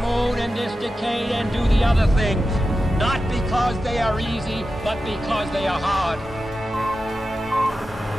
moon in this decade and do the other things. Not because they are easy, but because they are hard.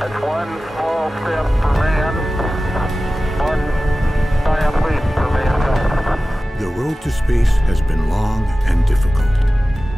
It's one small step for man, one giant leap for mankind. The road to space has been long and difficult.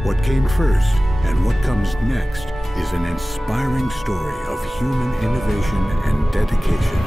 What came first and what comes next is an inspiring story of human innovation and dedication.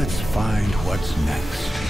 Let's find what's next.